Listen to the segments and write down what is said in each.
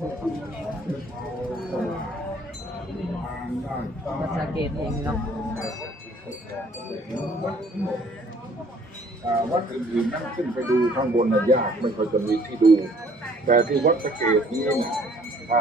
มาสังเกตเองเนาะวัดอื่นๆนั่งขึ้นไปดูข้างบนน่ะยากไม่ค่อยจะมีที่ดู แต่ที่วัดสะเกดนี้เนี่ยอ่า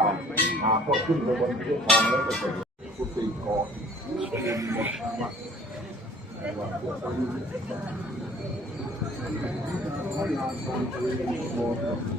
หากว่าขึ้นไปบนพระทองแล้วจะเห็นกุฏิกาะเป็นหมดทั้งวัดวัดเพื่อตั้งพระนางทรงตรีโมาม มั่น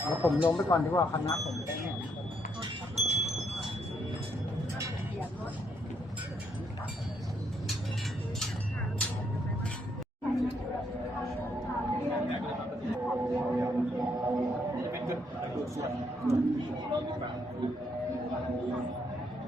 เอาผมลงไปก่อนดีกว่าคณะผมได้เนี่ย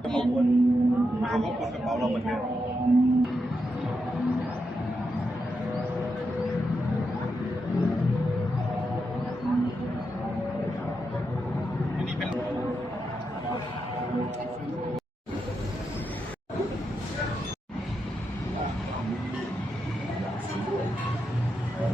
เขาวนเขาก็กดกระเป๋าเราเหมือนเดิม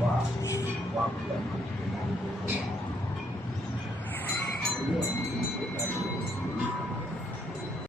Wow. Wow.